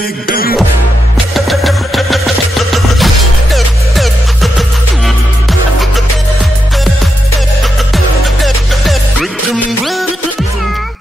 make them.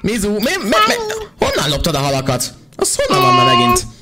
Mizu, mi, mi, mi, honnan loptad a halakat? Az honnan van már megint?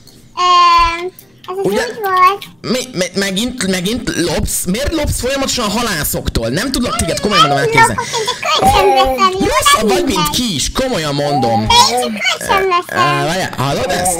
Ez Ugye- úgy volt. Mi, mi, megint, megint lopsz? Miért lopsz folyamatosan a halászoktól? Nem tudlak téged komolyan mondom elképzelni. lopok, én csak kölcsön veszem, jó? Rossz, Nem vagy mint ki is, komolyan mondom. De én csak kölcsön veszem. Hallod ezt?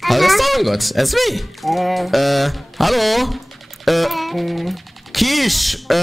Hallod ezt a hangot? Ez mi? Ö, halló? Ö, kis, ö,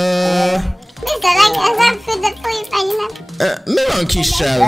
Bizony, ez nem fürdött folyófegyelem. ö, mi van kissel?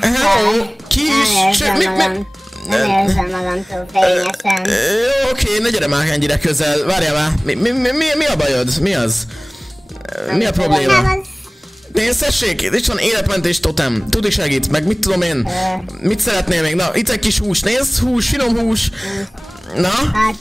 Hello, kis, mi, mi, nem érzem magam túl fényesen. Jó, oké, ne gyere már ennyire közel. Várjál már. Mi, mi, mi, mi, a bajod? Mi az? Mi a probléma? Nézhessék, itt van életmentés totem. Tud is segít, meg mit tudom én. Mit szeretnél még? Na, itt egy kis hús. Nézd, hús, finom hús. Na, Hát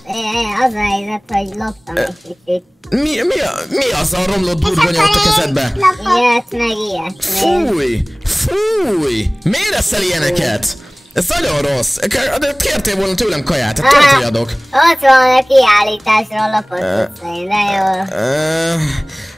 az a helyzet, hogy loptam egy kicsit. mi, mi, a, mi az a romlott burgonya ott a kezedbe? Ilyet meg ilyet. Fúj! Fúj! Miért eszel ilyeneket? Ez nagyon rossz. De kértél volna tőlem kaját, hát tudod, hogy adok. Ott van a kiállításról lopott utcain, de jó. Uh,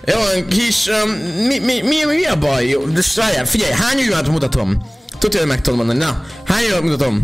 jó, kis, um, mi, mi, mi, mi a baj? Várjál, figyelj, hány ujjat mutatom? Tudja, hogy meg tudom mondani. Na, hány ujjat mutatom?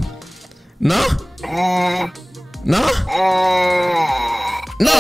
Na? Na? Na!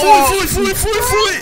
Fúj, fúj, fúj, fúj, fúj,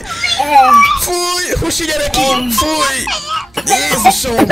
fúj! Fúj! Gyere ki! Fúj! Jézusom!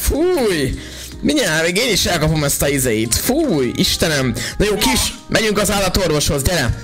Fúj! Mindjárt még én is elkapom ezt a izeit. Fúj! Istenem! Na jó, kis, megyünk az állatorvoshoz, gyere!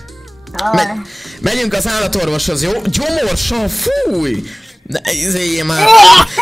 Me- megyünk az állatorvoshoz, jó? Gyomorsa, fúj! Ne, izéljé már!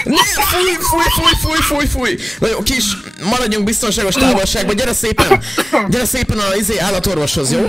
Ne, fúj, fúj, fúj, fúj, fúj, fúj! Na jó, kis, maradjunk biztonságos távolságban, gyere szépen! Gyere szépen a izé állatorvoshoz, jó?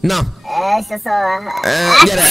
Na, e, gyere,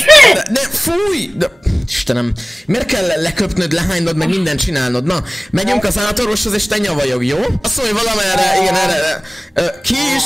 ne, fúj! De, Istenem, miért kell le- leköpnöd, lehánynod, meg mindent csinálnod? Na, megyünk az állatorvoshoz, és te nyavajog, jó? Azt mondja, hogy valamerre, igen, erre, erre. Ö, Kis!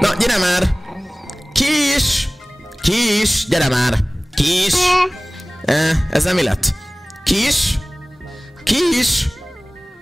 Na, gyere már! Kis! Kis! Gyere már! Kis! Eh, ez nem mi lett? Kis? Kis?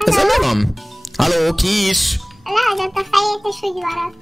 Ez nem van? Halló, kis? Lehagyott a fejét és úgy maradt.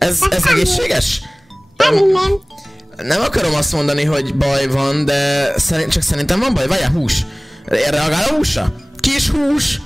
Ez, ez egészséges? Nem minden. Nem akarom azt mondani, hogy baj van, de szerint, csak szerintem van baj. Várjál, hús. Reagál a húsra? Kis hús?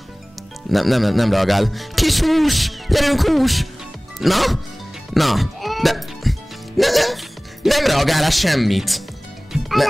Nem, nem, nem, nem reagál. Kis hús! Gyerünk hús! Na? Na? De... Ne, ne, nem reagál rá semmit. Ne,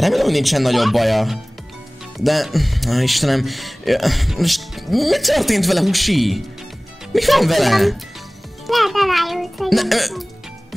remélem, hogy nincsen nagyobb baja. De... Na Istenem... Most mi történt vele, Husi? Mi van vele? Hogy Ne, ö,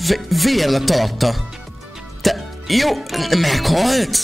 vé- vér lett alatta. Te... Jó, meghalt?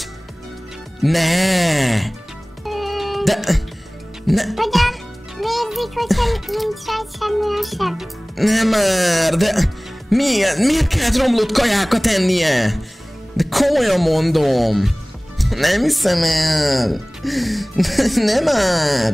Ne. De... Ne, Hogyan vérzik, hogyha nincs rajta semmi a seb? nem már, de... Miért, miért kellett romlott kajákat ennie? De komolyan mondom. Nem hiszem el. Nem már.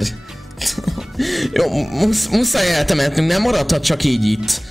Jó, musz, muszáj eltemetnünk, nem maradhat csak így itt.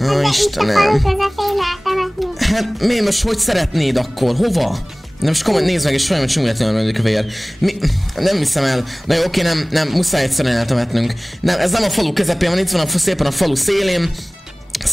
Ó, itt a Istenem. közepén eltemetni. Hát mi most hogy szeretnéd akkor? Hova? Na most komoly, nézd meg, és folyamatosan csumulatlanul ömlik a vér. Mi? Nem hiszem el. Na jó, oké, nem, nem, muszáj egyszerűen eltemetnünk. Nem, ez nem a falu közepén van, itt van a, szépen a falu szélén.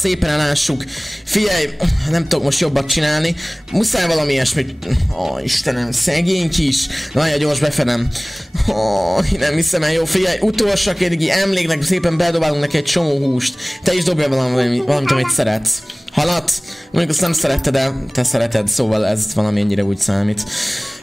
Szépen elássuk. Figyelj, nem tudok most jobbat csinálni. Muszáj valami ilyesmit. Ó, Istenem, szegény kis. Na, ja, gyors befedem. Ó, nem hiszem el. Jó, figyelj, utolsóként így emléknek szépen bedobálunk neki egy csomó húst. Te is dobja valami, valamit, amit szeretsz. Halat? Mondjuk azt nem szeretted, de te szereted, szóval ez valamennyire úgy számít.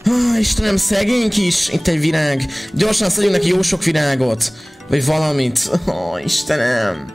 Oh, Istenem, szegény kis. Itt egy virág. Gyorsan szedjünk neki jó sok virágot. Vagy valamit. Ó, oh, Istenem.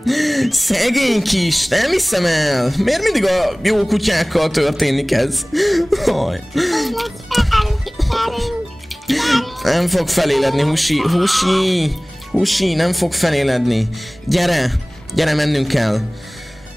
Szegény kis, nem hiszem el. Miért mindig a jó kutyákkal történik ez? Oh. Nem fog feléledni, Husi. Husi. Husi, nem fog feléledni. Gyere. Gyere, mennünk kell.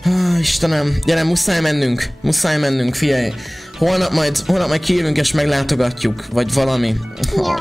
Ah, Istenem, gyere, muszáj mennünk. Muszáj mennünk, figyelj. Holnap majd, holnap majd kijövünk és meglátogatjuk. Vagy valami. Oh.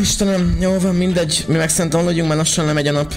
Istenem, jó van, mindegy. Mi meg szerintem aludjunk, mert lassan lemegy a nap.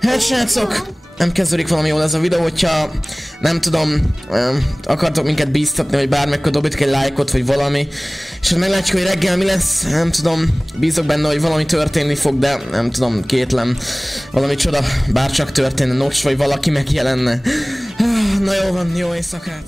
Hát srácok, nem kezdődik valami jól ez a videó, hogyha nem tudom, akartok minket bíztatni, vagy bármikor dobjatok egy lájkot, vagy valami, és hát meglátjuk, hogy reggel mi lesz, nem tudom, bízok benne, hogy valami történni fog, de nem tudom, kétlem, valami csoda, bárcsak történne, Nocs vagy valaki megjelenne. Na jó van, jó éjszakát!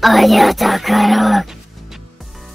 Agyat akarok.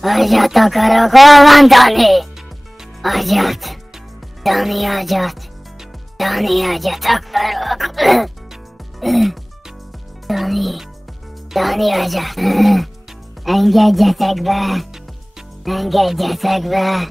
Agyat akarok. Hol van Dani? Agyat. Dani agyat. Dani agyat akarok. Dani. Dani agyat. Engedjetek be. Engedjetek be.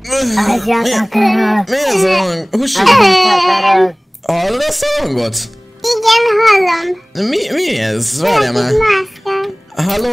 Agyat akarok. Mi ez a hang? Hallod ezt a hangot? Igen, hallom. Mi, mi ez? Várjál már. Halló?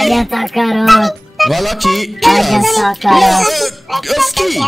Agyat akarok. Valaki, ki az? Az ki?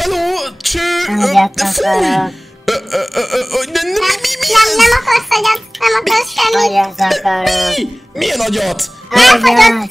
Hello, cső, fúj! Nem, nem, mi, mi ez? Nem akarsz agyat, nem akarsz semmit. Mi? Milyen agyat?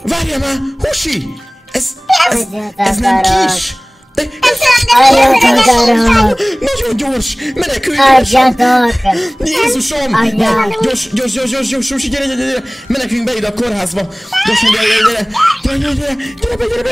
Várjál már, Hosi! Ez, ez, ez nem kis! Nagyon gyors! Menekülj gyorsan! Agyatok. Jézusom! Gyors, gyors, gyors, gyors, gyors, gyors, gyere, gyere, gyere! Meneküljünk be ide a kórházba! Gyorsan, gyere, gyere, gyere! Gyere, gyere, gyere! Gyere be, gyere be!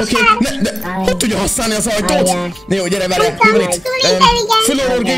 Oké, ne, de hogy tudja használni az ajtót? Jó, gyere vele, mi van itt?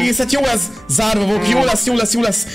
Egészet, jó ez? Zárva volt, jó lesz, jó lesz, jó lesz!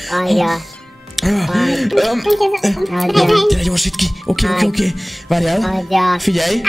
Agyat. Öm, Gyere, gyorsít ki! Oké, oké, oké! Várjál! Agyat. Figyelj!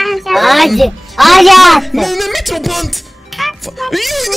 Agy. Agyat. Ne, ne, mit robbant? Fa- Jaj,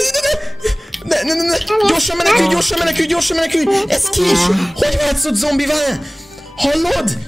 Ne, ne, ne, ne, ne, ne, gyorsan menekülj, gyorsan menekülj, gyorsan menekülj! Ez ki is? Hogy változott zombivá? Hallod?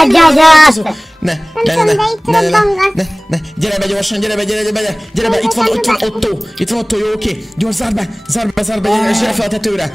Agyat. Ne, ne, ne, ne, ne, ne, ne, ne, gyere be gyorsan, gyere be, gyere, be, gyere be, itt van, itt van Otto, itt van Otto, jó, oké, gyors, zárd be, zárd be, zárd be, gyere, gyere fel a tetőre.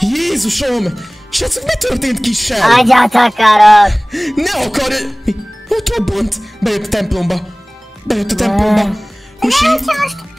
Jézusom! Srácok, mi történt kissel? Agyat akarok. Ne akar... Mi? Ott robbant! Bejött a templomba! Bejött a templomba! Husi!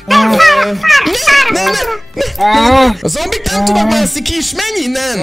Ne, ne, ne, ne! A zombik nem tudnak mászni ki is, menj innen!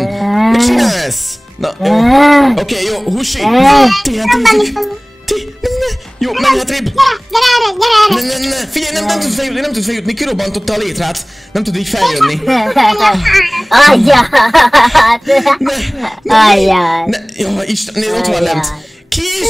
Mit csinálsz? Na, jó. Oké, jó, Husi! Ti, ne, ne, jó, menj hátrébb! Gyere erre, gyere erre. Ne, ne, ne, figyelj, nem, nem tud feljutni, nem tud feljutni, kirobbantotta a létrát, nem tud így feljönni. Agyat. Ne, ne, Agyat. ne, jó, Isten, né, ott van lent. Kis!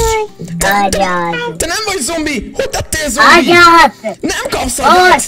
Te, te, te nem vagy zombi! Hogy tettél zombi? Agyat. Nem kapsz agyat!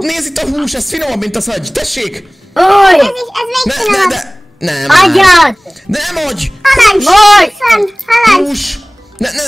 Nézd itt a hús, ez finomabb, mint a szagy. Tessék! Új. Ez, ez Ne, még ne, finomabb. de... Nem. már. Agyat. Nem! Halancs. Új. Van, halancs. Hús! Ne, ne!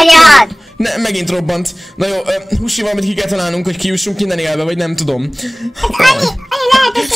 Agyat. Ne, megint robbant. Na jó, ö, Husi valamit ki kell találnunk, hogy kijussunk innen élve, vagy nem tudom. Annyi, annyi van, hogy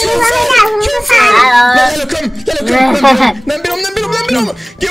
lelököm, lelököm, nem bírom, nem bírom, nem bírom, nem bírom!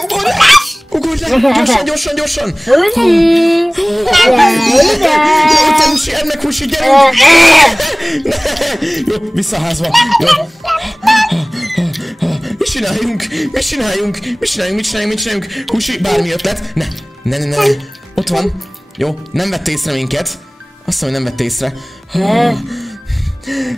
Ugorj le! Ugorj le! Gyorsan, gyorsan, gyorsan! Jó, te Husi, meg Husi, gyerünk! Jó, vissza a házba. Jó. Mit csináljunk? Mit csináljunk? Mit csináljunk? Mit csináljunk? Mit csináljunk? Husi, bármi ötlet? Ne, ne, ne, ne. Ott van. Jó, nem vett észre minket. Azt mondom, hogy nem vett észre.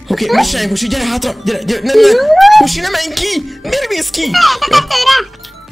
Oké, mit csináljunk, Husi? Gyere hátra! Gyere, gyere, ne, ne! Husi, ne menj ki! Miért mész ki?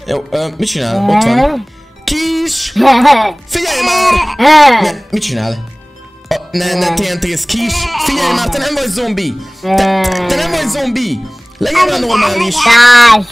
Jó, ö, mit csinál? Ott van. Kis! Figyelj már! Ne, mit csinál? A, ne, ne, TNT-sz, kis! Figyelj már, te nem vagy zombi! Te, te, te nem vagy zombi! Legyen már normális! Táj!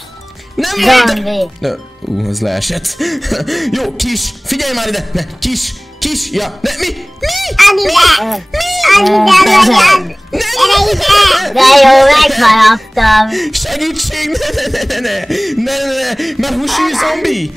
Nem mondtam! Ú, az leesett. Jó, kis, figyelj már ide! Ne, kis, kis, ja, ne, mi? Mi? Ami mi? Mi? Ami nem nem De jó, meghalaptam. Segítség, ne, ne, ne, ne, ne, ne, ne, mert husí zombi.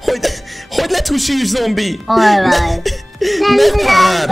Hogy, hogy lett husí zombi? Hol vagy? Már!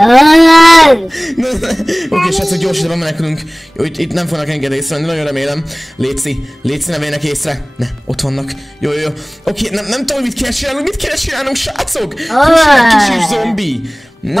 Ne, ne. Oké, srácok, gyorsítva menekülünk. Jó, itt, itt nem fognak engedni észrevenni, nagyon remélem. Léci, Léci ne vegyenek észre. Ne, ott vannak. Jó, jó, jó. Oké, nem, nem tudom, mit kell csinálnunk, mit kell csinálnunk, srácok? Kis is zombi. Ne,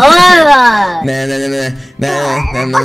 ne, ne, ne, ne, ne. Ne, ne, ne,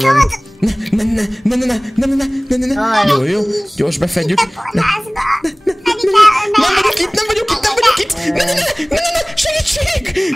ne, ne, ne, ne, ne, ne, ne, ne, ne. Jó, jó, gyors befedjük. Ne, Házba. Pedig nem vagyok itt, nem vagyok itt, nem vagyok itt! Ne, ne, ne, ne, ne, ne, segítség!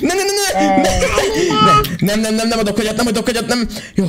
Ne, ne, ne, ne, ne, ne, nem, nem, nem, nem adok agyat, nem adok agyat, nem. Jó.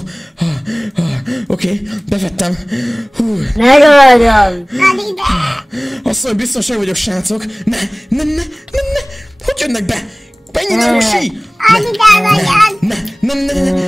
Oké, bevettem. Hú, Megoldom. Azt mondom, biztonság vagyok, srácok. Ne, ne, ne, ne, ne. Hogy jönnek be? Az ide vagy, Ne, nem, nem, nem, menjetek innen!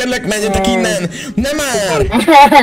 Kérlek, menjetek innen! Nem már!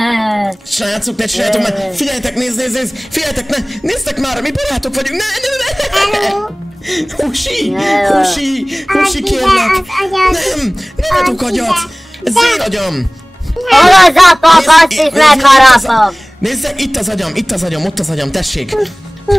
Srácok, ne csináljátok már! Figyeljetek, nézd, nézd, nézd! Figyeljetek, ne! Néztek már, mi barátok vagyunk! Ne, ne, ne, ne! Husi! Husi! Husi, kérlek! Nem! Nem adok agyat! Ez én agyam! Hol az apap, azt is megharapom! Nézzek, itt az agyam, itt az agyam, ott az agyam, tessék!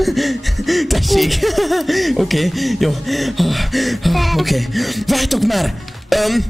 Tessék! Oké, jó. Oké. Várjatok már! Öm,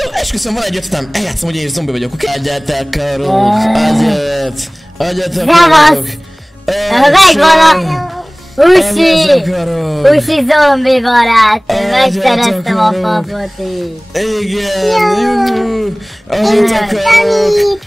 tudom, esküszöm, van egy ötletem. Eljátszom, hogy én is zombi vagyok, oké? Agyat akarok, agyat, agyat akarok. Megvan a... Akarok. Husi zombi barát! Megszereztem a papot is! Igen, jú, agyat akarok.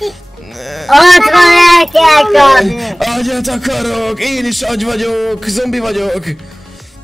Ott van, el kell kapni! Agyat akarok, én is agy vagyok, zombi vagyok.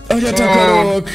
Agyat akarok.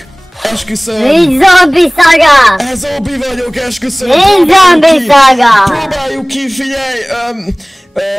Esküszöm. Nincs zombi szaga! Ez zombi vagyok, esküszöm. Nincs zombi ki. szaga! Próbáljuk ki, figyelj. Um,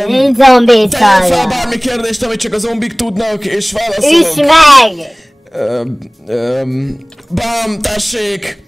um, Nincs zombi Tegyen fel szaga! bármi kérdést, amit csak a zombik tudnak, és Üss válaszolok. meg! Um, um, bám, tessék!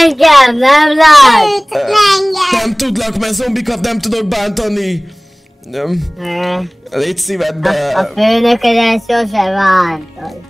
Engem nem lát! menjen. Nem tudlak, mert zombikat nem tudok bántani. Um, légy A szívedbe. főnöködet sose bántod.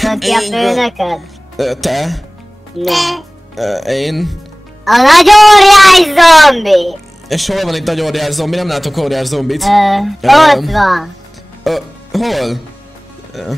Tudod ki a főnököd? Te? Ne. Én? A nagy óriás zombi! És hol van itt nagy óriás zombi? Nem látok óriás zombit. Ö, ott van. Ö, hol?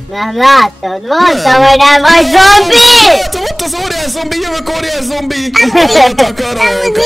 Nem látod? Mondtam, hogy nem vagy zombi! Látom, ott az óriás zombi, jövök óriás zombi! Agyat akarok!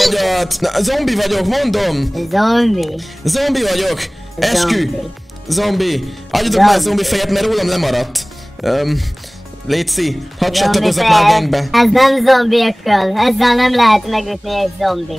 Na, zombi vagyok, mondom! Zombi. Zombi vagyok! Eskü! Zombi. Adjatok már Zombi. zombi fejet, mert rólam lemaradt. Um, Léci, hadd Zombi csatlakozzak már feje. gangbe. Ez nem zombi ököl. Ezzel nem lehet megütni egy zombi.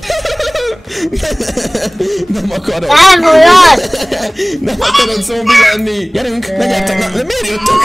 Nem akarok. Nem urat! Nem akarok zombi lenni. Gyerünk, ne gyertek, na, de? Miért jöttök?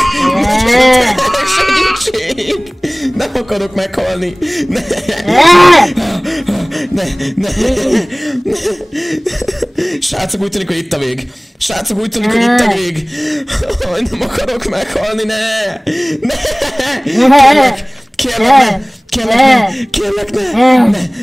Segítség! Nem akarok meghalni. Ne, ne, ne, ne. Srácok, úgy tűnik, hogy itt a vég. Srácok, úgy tűnik, hogy itt a vég. Nem akarok meghalni, ne! Ne! Kérlek, kérlek! Kérlek, ne! Kérlek, ne!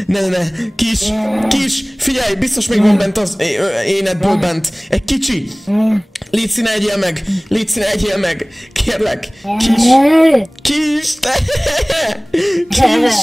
Ne, ne, ne! Kis, kis, figyelj, biztos még van bent az énedből bent. Egy kicsi. Léci, ne egyél meg! Léci, ne egyél meg! Kérlek! Kis! Kis! Te! Kis!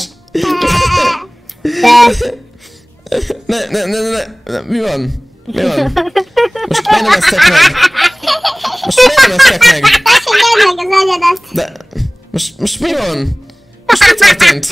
Ne, ne, ne, ne, ne, mi van? Mi van? Most miért nem eszek meg? Most miért nem eszek meg? Tessék, meg az agyadat. De... Most, most mi van? Most mi történt?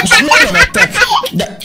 Most miért nem ettek? De...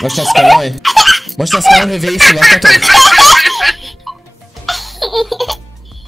Most kell, hogy... Most azt kell, hogy végigszívatatok?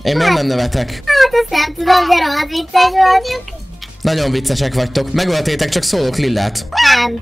Én miért nem nevetek? hát ezt nem tudom, de rohadt vicces volt. Nagyon viccesek vagytok. Megöltétek, csak szólok Lillát. Nem.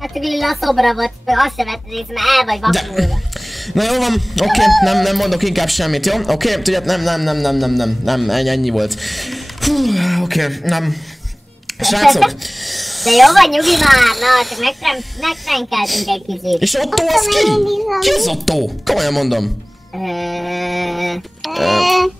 Hát Lilla szobra volt, azt sem vetted észre, mert el vagy De... vakulva. Na jó van, oké, nem, nem mondok inkább semmit, jó? Oké, tudját, nem, nem, nem, nem, nem, nem, nem, ennyi, ennyi volt. Fú, oké, nem. Srácok, De jó vagy, nyugi már, na, csak megtrem- megtrenkeltünk egy kicsit. és Otto az ki? Ki az Otto? Komolyan mondom.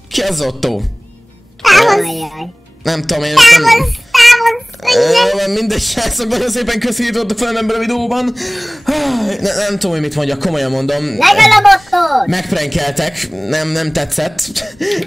Ki az Otto? Nem tudom, én nem... Van mindegy, srácok, nagyon szépen köszönjük fel ember a videóban. Ne, nem tudom, hogy mit mondjak, komolyan mondom. Legalább ott Megprankeltek, nem, nem tetszett.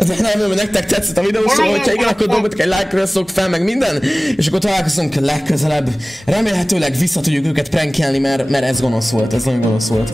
Nem, nem, nektek tetszett a videó, szóval, hogyha igen, akkor dobjatok egy like szok fel, meg minden, és akkor találkozunk legközelebb. Remélhetőleg vissza tudjuk őket prankelni, mert, mert ez gonosz volt, ez nagyon gonosz volt.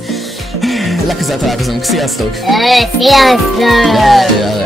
Legközelebb találkozunk, sziasztok! Sziasztok!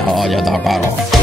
Agyad akarok!